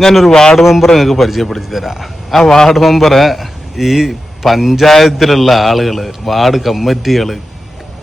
ഞാനൊരു വാർഡ് മെമ്പറെ നിങ്ങൾക്ക് പരിചയപ്പെടുത്തി തരാം. ആ വാർഡ് മെമ്പറെ ഈ പഞ്ചായത്തിലുള്ള ആളുകൾ വാർഡ് കമ്മിറ്റികൾ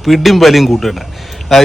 പിടിയും വലിയും കൂട്ടുകയാണ്.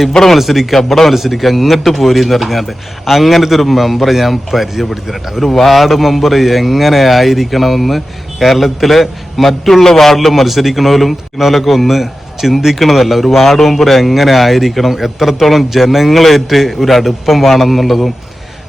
ഇവിടെ മത്സരിക്കുക ഇവിടെ മത്സരിക്കുക ഇങ്ങോട്ട് പോരി എന്ന് പറഞ്ഞാണ്ട് അങ്ങനത്തെ ഒരു മെമ്പറെ ഞാൻ പരിചയപ്പെടുത്തി തരട്ടെ ഒരു വാർഡ് മെമ്പർ എങ്ങനെ ആയിരിക്കണമെന്ന് കേരളത്തിലെ മറ്റുള്ള വാർഡിൽ മത്സരിക്കണവരും ഒക്കെ ഒന്ന് ചിന്തിക്കണതല്ല. ഒരു വാർഡ് മെമ്പർ എങ്ങനെ ആയിരിക്കണം എത്രത്തോളം ജനങ്ങളേറ്റ് ഒരു അടുപ്പം വേണമെന്നുള്ളതും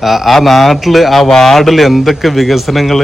ആ- നാട്ടിൽ ആ വാർഡിൽ എന്തൊക്കെ വികസനങ്ങൾ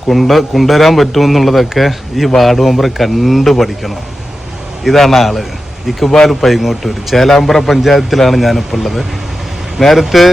കൊണ്ട കൊണ്ടുവരാൻ പറ്റുമെന്നുള്ളതൊക്കെ ഈ വാർഡ് മെമ്പർ കണ്ടു പഠിക്കണം. ഇതാണ് ആൾ. ഇക്കുബാൽ പൈങ്ങോട്ടൂർ ചേലാമ്പ്ര പഞ്ചായത്തിലാണ് ഞാനിപ്പോൾ ഉള്ളത്. നേരത്തെ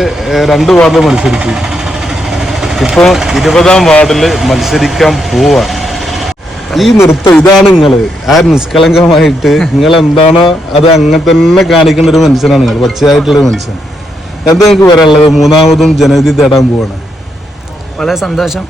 രണ്ട് വാർഡിൽ മത്സരിച്ചു. ഇപ്പോൾ ഇരുപതാം വാർഡിൽ മത്സരിക്കാൻ പോവാണ് ഈ നൃത്തം ഇതാണ് നിങ്ങൾ ആ നിഷ്കളങ്കമായിട്ട് നിങ്ങൾ എന്താണോ അത് അങ്ങനെ തന്നെ കാണിക്കുന്ന ഒരു മനുഷ്യനാണ് നിങ്ങൾ പച്ചയായിട്ടുള്ളൊരു മനുഷ്യൻ എന്താ പറയാനുള്ളത്? മൂന്നാമതും ജനവിധി തേടാൻ പോവാണ്. വളരെ സന്തോഷം.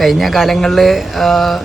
കഴിഞ്ഞ കാലങ്ങളിൽ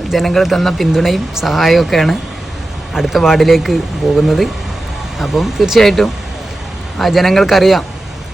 ജനങ്ങൾ തന്ന പിന്തുണയും സഹായമൊക്കെയാണ് അടുത്ത വാർഡിലേക്ക് പോകുന്നത്. അപ്പം തീർച്ചയായിട്ടും ആ ജനങ്ങൾക്കറിയാം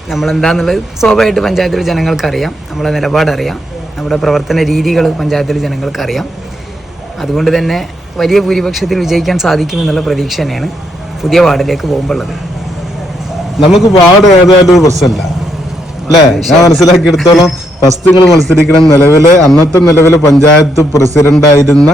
നമ്മളെന്താന്നുള്ളത്. സ്വാഭാവികമായിട്ട് പഞ്ചായത്തിൽ ജനങ്ങൾക്കറിയാം. നമ്മളെ നിലപാടറിയാം. നമ്മുടെ പ്രവർത്തന രീതികൾ പഞ്ചായത്തിൽ ജനങ്ങൾക്കറിയാം. അതുകൊണ്ട് തന്നെ വലിയ ഭൂരിപക്ഷത്തിൽ വിജയിക്കാൻ സാധിക്കുമെന്നുള്ള പ്രതീക്ഷ തന്നെയാണ് പുതിയ വാർഡിലേക്ക് പോകുമ്പോൾ ഉള്ളത് നമുക്ക് വാർഡ് ഏതായാലും ഒരു പ്രശ്നമില്ല. അല്ലേ? ഞാൻ മനസ്സിലാക്കിയെടുത്തോളം ഫസ്റ്റ് നിങ്ങൾ മത്സരിക്കണം നിലവിലെ അന്നത്തെ നിലവിലെ പഞ്ചായത്ത് പ്രസിഡന്റ് ആയിരുന്ന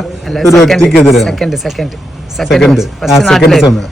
ഒരു വ്യക്തിക്കെതിരാണ് സെക്കൻഡ് സെക്കൻഡ് സെക്കൻഡ് സമയം.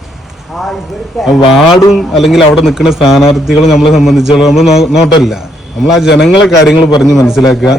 വാർഡും അല്ലെങ്കിൽ അവിടെ നിൽക്കുന്ന സ്ഥാനാർത്ഥികളും നമ്മളെ സംബന്ധിച്ചോളം നമ്മൾ നോട്ടല്ല നമ്മൾ ആ ജനങ്ങളെ കാര്യങ്ങൾ പറഞ്ഞ് മനസ്സിലാക്കുക.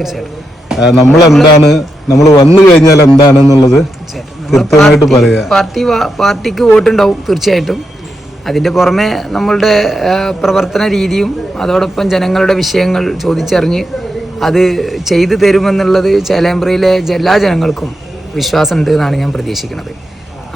നമ്മൾ എന്താണ്? നമ്മൾ വന്നു കഴിഞ്ഞാൽ എന്താണ് എന്നുള്ളത് കൃത്യമായിട്ട് പറയുക പാർട്ടി പാർട്ടിക്ക് വോട്ടുണ്ടാവും തീർച്ചയായിട്ടും. അതിന്റെ പുറമെ നമ്മളുടെ പ്രവർത്തന രീതിയും അതോടൊപ്പം ജനങ്ങളുടെ വിഷയങ്ങൾ ചോദിച്ചറിഞ്ഞ് അത് ചെയ്തു തരുമെന്നുള്ളത് ചേലേമ്പ്രയിലെ എല്ലാ ജനങ്ങൾക്കും വിശ്വാസമുണ്ട് എന്നാണ് ഞാൻ പ്രതീക്ഷിക്കുന്നത്.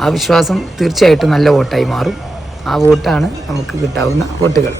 ആ വിശ്വാസം തീർച്ചയായിട്ടും നല്ല വോട്ടായി മാറും. ആ വോട്ടാണ് നമുക്ക് കിട്ടാവുന്ന വോട്ടുകൾ.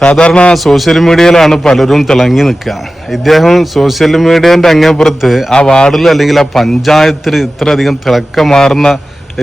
സാധാരണ സോഷ്യൽ മീഡിയയിലാണ് പലരും തിളങ്ങി നിൽക്കുക. ഇദ്ദേഹം സോഷ്യൽ മീഡിയന്റെ അങ്ങേപ്പുറത്ത് ആ വാർഡിൽ അല്ലെങ്കിൽ ആ പഞ്ചായത്തിൽ ഇത്രയധികം തിളക്കമാർന്ന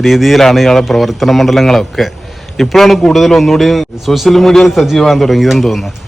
രീതിയിലാണ് ഇയാളെ പ്രവർത്തന മണ്ഡലങ്ങളൊക്കെ. ഇപ്പോഴാണ് കൂടുതൽ ഒന്നുകൂടി സോഷ്യൽ മീഡിയയിൽ സജീവമാകാൻ തുടങ്ങിയതെന്ന് തോന്നുന്നു.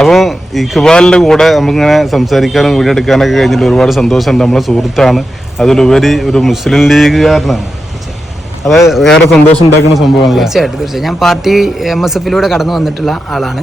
അപ്പോൾ ഇഖ്ബാലിന്റെ കൂടെ നമുക്കിങ്ങനെ സംസാരിക്കാനും വീഡിയോ എടുക്കാനൊക്കെ കഴിഞ്ഞിട്ട് ഒരുപാട് സന്തോഷമുണ്ട്. നമ്മളെ സുഹൃത്താണ്. അതിലുപരി ഒരു മുസ്ലിം ലീഗുകാരനാണ്. അത് ഏറെ സന്തോഷം ഉണ്ടാക്കുന്ന സംഭവമല്ല തീർച്ചയായിട്ടും തീർച്ചയായും ഞാൻ പാർട്ടി എം എസ് എഫിലൂടെ കടന്നു വന്നിട്ടുള്ള ആളാണ്.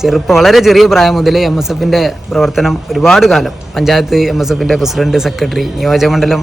ചെറുപ്പം വളരെ ചെറിയ പ്രായം മുതൽ എം എസ് എഫിന്റെ പ്രവർത്തനം ഒരുപാട് കാലം. പഞ്ചായത്ത് എം എസ് എഫിന്റെ പ്രസിഡന്റ് സെക്രട്ടറി നിയോജകമണ്ഡലം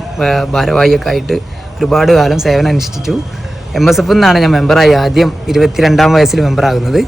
ഭാരവാഹിയൊക്കെ ആയിട്ട് ഒരുപാട് കാലം സേവനം അനുഷ്ഠിച്ചു. എം എസ് എഫ് എന്നാണ് ഞാൻ മെമ്പറായി ആദ്യം ഇരുപത്തിരണ്ടാം വയസ്സിൽ മെമ്പറാകുന്നത്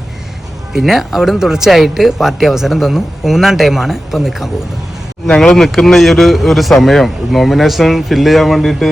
പിന്നെ അവിടുന്ന് തുടർച്ചയായിട്ട് പാർട്ടി അവസരം തന്നു. മൂന്നാം ടൈമാണ് ഇപ്പം നിൽക്കാൻ പോകുന്നത്. ഞങ്ങൾ നിൽക്കുന്ന ഈ ഒരു ഒരു സമയം നോമിനേഷൻ ഫില്ല് ചെയ്യാൻ വേണ്ടിയിട്ട്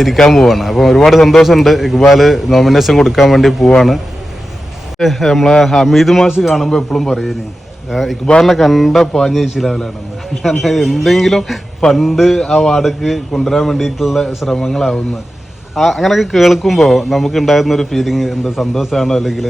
ഇരിക്കാൻ പോവാണ്. അപ്പം ഒരുപാട് സന്തോഷമുണ്ട് ഇക്ബാൽ നോമിനേഷൻ കൊടുക്കാൻ വേണ്ടി പോവാണ്. നമ്മളെ ഹമീദ് മാസ് കാണുമ്പോൾ എപ്പോഴും പറയുന്നേ ഇക്ബാലിനെ കണ്ട പാഞ്ഞ ചിലാവലാണെന്ന് കാരണം എന്തെങ്കിലും ഫണ്ട് ആ വാർഡക്ക് കൊണ്ടുവരാൻ വേണ്ടിയിട്ടുള്ള ശ്രമങ്ങളാവുന്ന. ആ അങ്ങനെയൊക്കെ കേൾക്കുമ്പോൾ നമുക്ക് ഉണ്ടാകുന്ന ഒരു ഫീലിംഗ് എന്താ സന്തോഷമാണോ അല്ലെങ്കിൽ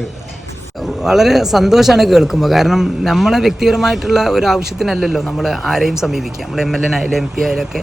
വളരെ സന്തോഷമാണ് കേൾക്കുമ്പോൾ കാരണം നമ്മളെ വ്യക്തിപരമായിട്ടുള്ള ഒരു ആവശ്യത്തിനല്ലല്ലോ നമ്മൾ ആരെയും സമീപിക്കുക. നമ്മൾ എം എൽ എ ആയാലും എം പി ആയാലും ഒക്കെ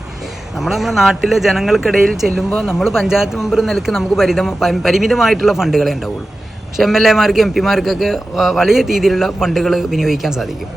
നമ്മൾ നമ്മുടെ നാട്ടിലെ ജനങ്ങൾക്കിടയിൽ ചെല്ലുമ്പോൾ നമ്മൾ പഞ്ചായത്ത് മെമ്പർ നിലയ്ക്ക് നമുക്ക് പരിതമ പരിമിതമായിട്ടുള്ള ഫണ്ടുകളെ ഉണ്ടാവുള്ളൂ. പക്ഷെ എം എൽ എമാർക്ക് എം പിമാർക്കൊക്കെ വലിയ രീതിയിലുള്ള ഫണ്ടുകൾ വിനിയോഗിക്കാൻ സാധിക്കും.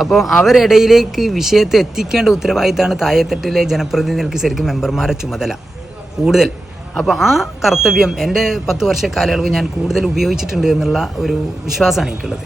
അപ്പോൾ അവരിടയിലേക്ക് വിഷയത്തെ എത്തിക്കേണ്ട ഉത്തരവാദിത്തമാണ് താഴെത്തട്ടിലെ ജനപ്രതിനിധികൾക്ക് ശരിക്കും മെമ്പർമാരെ ചുമതല കൂടുതൽ. അപ്പോൾ ആ കർത്തവ്യം എന്റെ പത്ത് വർഷ കാലയളവ് ഞാൻ കൂടുതൽ ഉപയോഗിച്ചിട്ടുണ്ട് എന്നുള്ള ഒരു വിശ്വാസമാണ് എനിക്കുള്ളത്.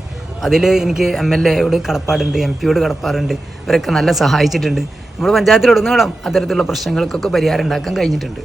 അതിൽ എനിക്ക് എം എൽ എയോട് കടപ്പാടുണ്ട് എം പിയോട് കടപ്പാടുണ്ട് ഇവരൊക്കെ നല്ല സഹായിച്ചിട്ടുണ്ട്. നമ്മൾ പഞ്ചായത്തിലുടനീളം അത്തരത്തിലുള്ള പ്രശ്നങ്ങൾക്കൊക്കെ പരിഹാരം ഉണ്ടാക്കാൻ കഴിഞ്ഞിട്ടുണ്ട്.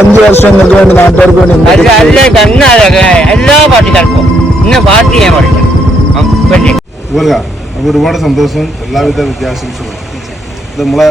അഞ്ചു വർഷം നിങ്ങൾക്ക് വേണ്ടി നാട്ടുകാർക്ക് വേണ്ടി അല്ല അല്ല കണ്ണാതൊക്കെ എല്ലാ പാർട്ടിക്കാർക്കും ഇന്ന പാർട്ടി ഞാൻ നമുക്ക് പോരുക അപ്പോൾ ഒരുപാട് സന്തോഷം എല്ലാവിധ വിദ്യാശംസകളും ഇത് നമ്മളെ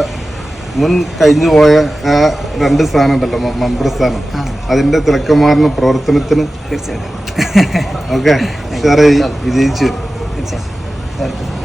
മുൻ കഴിഞ്ഞു പോയ ആ രണ്ട് സ്ഥാനം ഉണ്ടല്ലോ മെമ്പർ സ്ഥാനം അതിന്റെ തിളക്കമാർന്ന പ്രവർത്തനത്തിന് ഓക്കെ സാറേ വിജയിച്ചു തീർച്ചയായിട്ടും